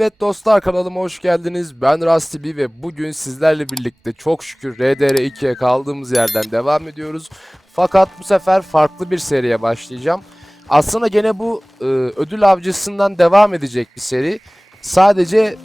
Evet dostlar kanalıma hoş geldiniz. Ben Rusty B ve bugün sizlerle birlikte çok şükür RDR 2'ye kaldığımız yerden devam ediyoruz. Fakat bu sefer farklı bir seriye başlayacağım. Aslında gene bu e, ödül avcısından devam edecek bir seri. Sadece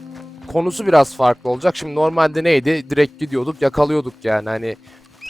konusu biraz farklı olacak. Şimdi normalde neydi? Direkt gidiyorduk, yakalıyorduk yani. Hani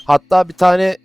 hatta bir tane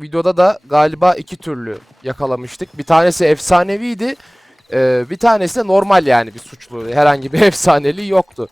videoda da galiba iki türlü yakalamıştık. Bir tanesi efsaneviydi. Ee, bir tanesi de normal yani bir suçlu. Herhangi bir efsaneliği yoktu.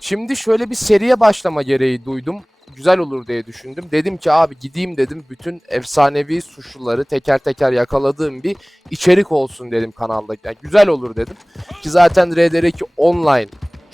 Şimdi şöyle bir seriye başlama gereği duydum. Güzel olur diye düşündüm. Dedim ki abi gideyim dedim. Bütün efsanevi suçluları teker teker yakaladığım bir içerik olsun dedim kanalda. Yani güzel olur dedim. Ki zaten RDR2 online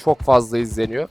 çok fazla izleniyor.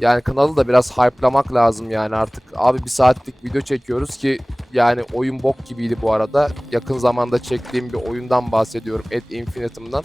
Yani kanalı da biraz hype'lamak lazım yani artık. Abi bir saatlik video çekiyoruz ki yani oyun bok gibiydi bu arada. Yakın zamanda çektiğim bir oyundan bahsediyorum. Ad Infinitum'dan.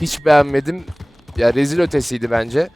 Hiç beğenmedim. Ya rezil ötesiydi bence.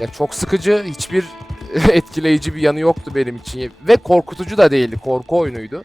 Ya çok sıkıcı, hiçbir etkileyici bir yanı yoktu benim için. Ve korkutucu da değildi. Korku oyunuydu.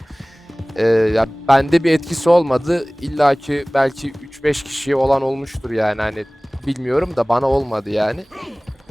Ee, ya bende bir etkisi olmadı. İlla ki belki 3-5 kişiye olan olmuştur yani hani bilmiyorum da bana olmadı yani.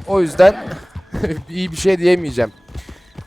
O yüzden iyi bir şey diyemeyeceğim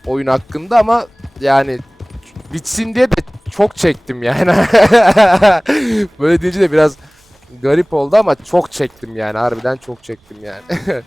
oyun hakkında ama yani bitsin diye de çok çektim yani. Böyle deyince de biraz garip oldu ama çok çektim yani. Harbiden çok çektim yani.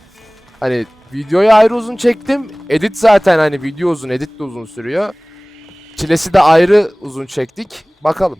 hani videoyu ayrı uzun çektim. Edit zaten hani video uzun, edit de uzun sürüyor. Çilesi de ayrı uzun çektik. Bakalım.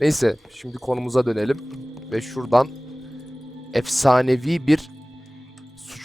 Neyse şimdi konumuza dönelim. Ve şuradan efsanevi bir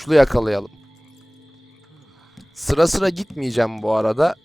suçlu yakalayalım. Sıra sıra gitmeyeceğim bu arada.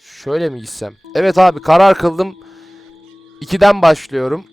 Şöyle mi gitsem? Evet abi karar kıldım. 2'den başlıyorum.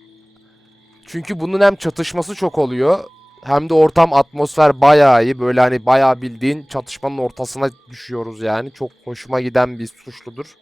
Çünkü bunun hem çatışması çok oluyor. Hem de ortam atmosfer bayağı iyi. Böyle hani bayağı bildiğin çatışmanın ortasına düşüyoruz yani. Çok hoşuma giden bir suçludur.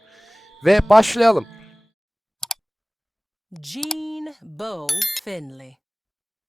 Ve başlayalım. Jean Bo Finley.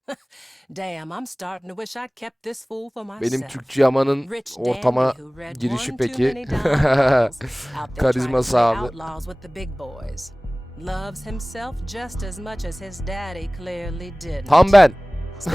Damn, I'm starting to wish I'd kept this fool for myself. Benim Türkçe yamanın Rich ortama girişi peki. many dime novels, Karizma trying to play sağlı. outlaws with the big boys. Loves himself just as much as his daddy clearly didn't. Tam ben.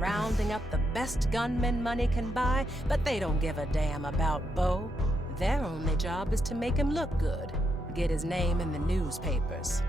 Rounding up the best gunmen money can buy, but they don't give a damn about Bo. Their only job is to make him look good, get his name in the newspapers.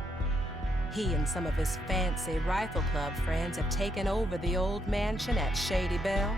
He and some of his fancy rifle club friends have taken over the old mansion at Shady Bell.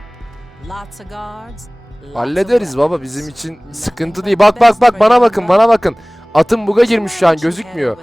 Lots of guards. Hallederiz baba bizim için sıkıntı değil. Bak bak bak bana bakın bana bakın. Atım buga girmiş şu an gözükmüyor.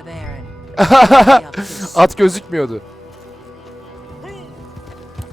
At gözükmüyordu.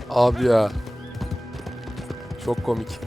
Abi ya. Çok komik.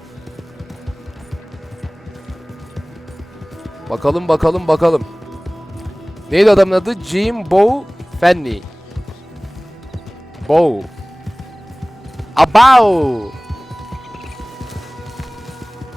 Bakalım bakalım bakalım. Neydi adamın adı? Jim Bow Fanny. Bow. Abav.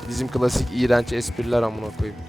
Bizim klasik iğrenç espriler amına koyayım.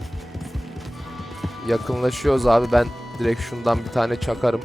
Yakınlaşıyoruz abi ben direkt şundan bir tane çakarım.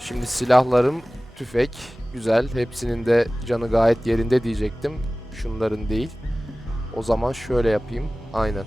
Şimdi silahlarım tüfek. Güzel. Hepsinin de canı gayet yerinde diyecektim. Şunların değil. O zaman şöyle yapayım. Aynen.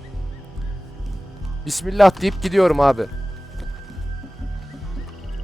Bismillah deyip gidiyorum abi.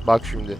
Bak şimdi.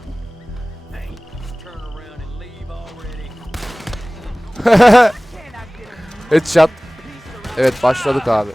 Headshot. Evet başladık abi.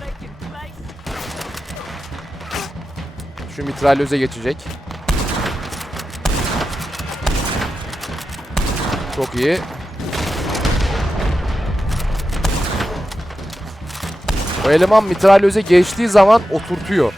Şu mitralyöze geçecek. Çok iyi. O eleman mitralyöze geçtiği zaman oturtuyor.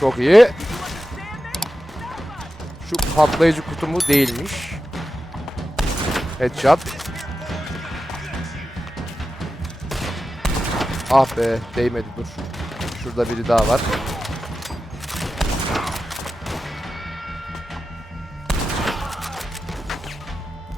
Çok iyi. Şu patlayıcı kutu mu değilmiş. Headshot. Ah be değmedi dur. Şurada biri daha var.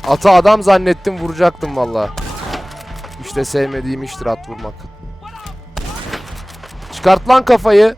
Atı adam zannettim vuracaktım valla. İşte sevmediğim iştir at vurmak. Çıkart lan kafayı.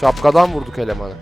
Şapkadan vurduk elemanı.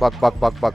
Bak bak bak bak.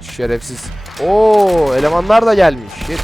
Şerefsiz. Oo, elemanlar da gelmiş. Shit.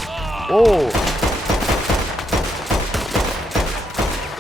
Oo.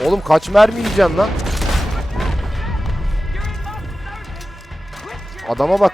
Oğlum kaç mermi yiyeceksin lan? Adama bak.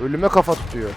Ölüme kafa tutuyor.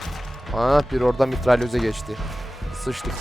Aa bir oradan mitralyöze geçti. Sıçtık.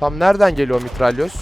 Tam nereden geliyor mitralyoz?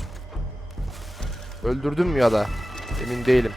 Öldürdüm mü ya da? Emin değilim.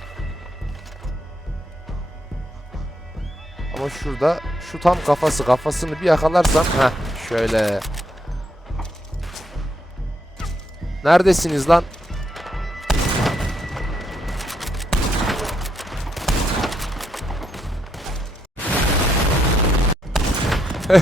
Ama şurada şu tam kafası. Kafasını bir yakalarsam heh şöyle. Neredesiniz lan?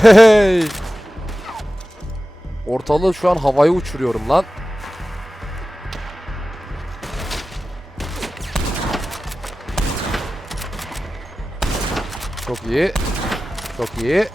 Hey! Ortalığı şu an havaya uçuruyorum lan. Çok iyi. Çok iyi.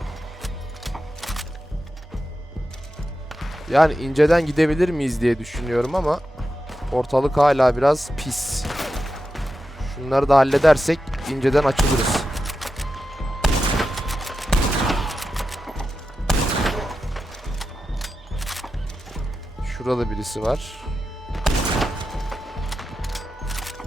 Yani inceden gidebilir miyiz diye düşünüyorum ama ortalık hala biraz pis. Şunları da halledersek inceden açılırız. Şurada birisi var.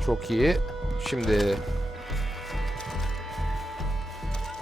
Çok iyi. Şimdi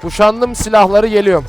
Kuşandım silahları geliyorum.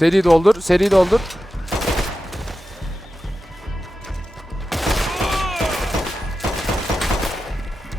Seri doldur, seri doldur.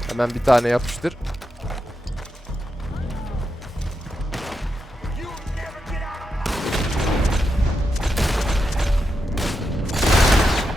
Hemen bir tane yapıştır.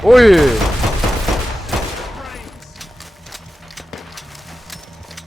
Oy!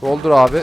Doldur abi.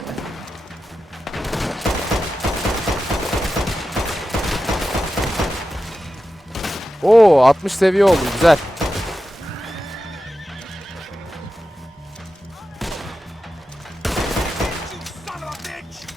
Oo 60 seviye oldum güzel.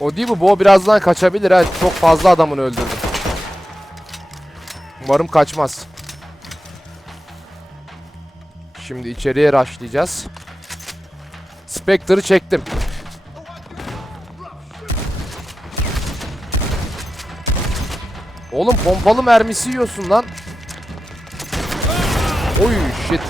O değil bu. Bu birazdan kaçabilir ha. Çok fazla adamını öldürdüm. Umarım kaçmaz. Şimdi içeriye rushlayacağız. Spectre'ı çektim. Oğlum pompalı mermisi yiyorsun lan. Oy shit.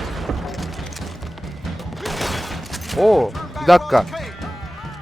Oo, bir dakika.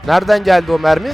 Nereden geldi o mermi?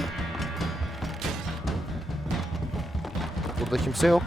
Burada kimse yok.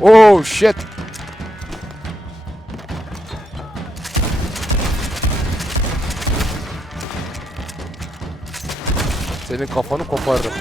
Oh shit. Senin kafanı koparırım.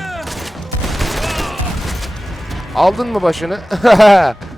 Aldın mı başını?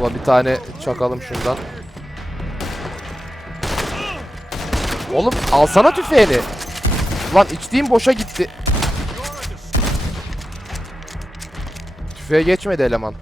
Ulan bir tane çakalım şundan. Oğlum alsana tüfeğini. Lan içtiğim boşa gitti. Tüfeğe geçmedi eleman.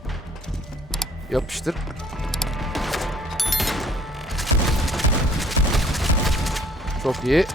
Yapıştır. Çok iyi.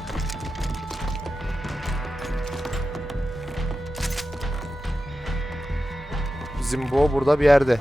Bizim bu burada bir yerde.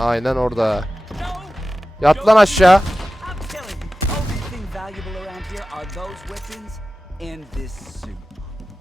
Aynen orada. Yat lan aşağı.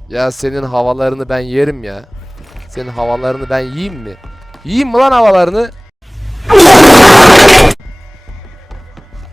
Ya senin havalarını ben yerim ya. Senin havalarını ben yiyeyim mi? Yiyeyim mi lan havalarını?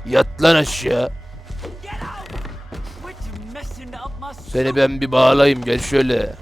Yat lan aşağı. Seni ben bir bağlayayım gel şöyle.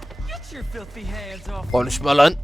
Konuşma lan.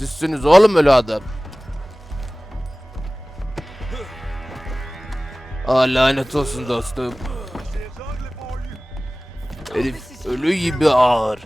Sizsiniz oğlum öyle adam. Aa lanet olsun dostum. Herif ölü gibi ağır.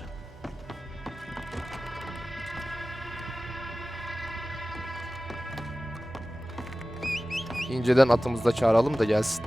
İnceden atımızda çağıralım da gelsin.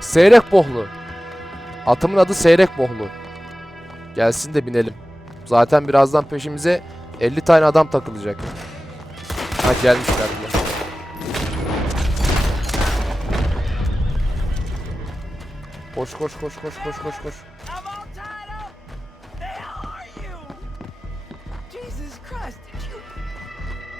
Seyrek bohlu. Atımın adı Seyrek bohlu. Gelsin de binelim. Zaten birazdan peşimize 50 tane adam takılacak. Ha gelmişler bile. Koş koş koş koş koş koş koş.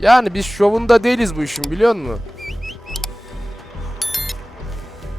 Yani biz şovunda değiliz bu işin biliyor musun?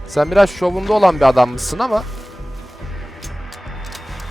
Sen biraz şovunda olan bir adam mısın ama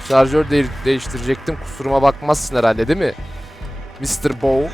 Şarjör de- değiştirecektim kusuruma bakmazsın herhalde değil mi? Mr. Bow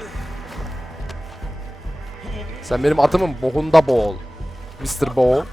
Sen benim atımın boğunda boğul Mr. Bow.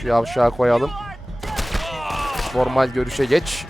Şu yavşağı koyalım. Normal görüşe geç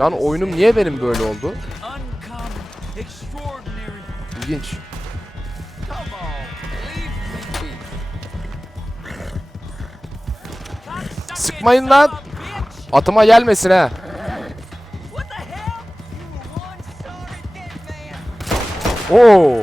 you? Şu an oyunum niye benim böyle oldu? İlginç. Sıkmayın lan! Atıma gelmesin ha! Oo.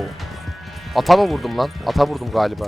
Ata mı vurdum lan? Ata vurdum galiba.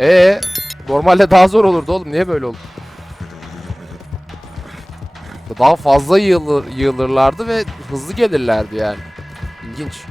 Ee, normalde daha zor olurdu oğlum. Niye böyle oldu? Daha fazla yığılır, yığılırlardı ve hızlı gelirlerdi yani. İlginç.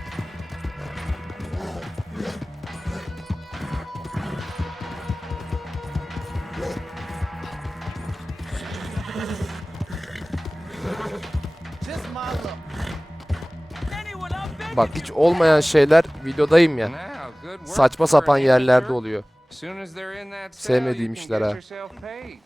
Bak hiç olmayan şeyler videodayım ya. Saçma sapan an yerlerde oluyor. Sevmediğim işler ha. yourself paid.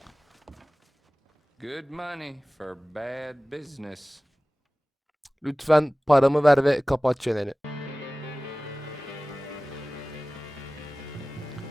Good money for bad business. Lütfen paramı ver ve kapat çeneni.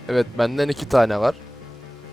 Evet benden iki tane var.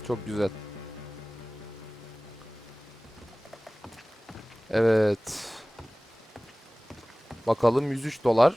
Çok güzel. Evet. Bakalım 103 dolar.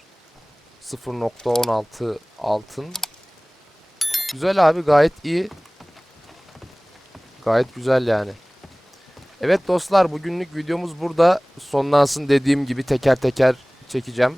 0.16 altın. Güzel abi gayet iyi. Gayet güzel yani. Evet dostlar bugünlük videomuz burada sonlansın dediğim gibi teker teker çekeceğim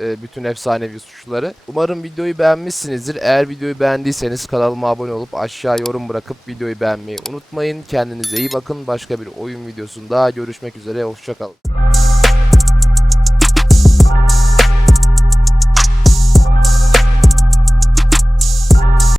e, bütün efsanevi suçları. Umarım videoyu beğenmişsinizdir. Eğer videoyu beğendiyseniz kanalıma abone olup aşağı yorum bırakıp videoyu beğenmeyi unutmayın. Kendinize iyi bakın. Başka bir oyun videosunda görüşmek üzere. Hoşçakalın.